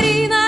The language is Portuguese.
Catarina.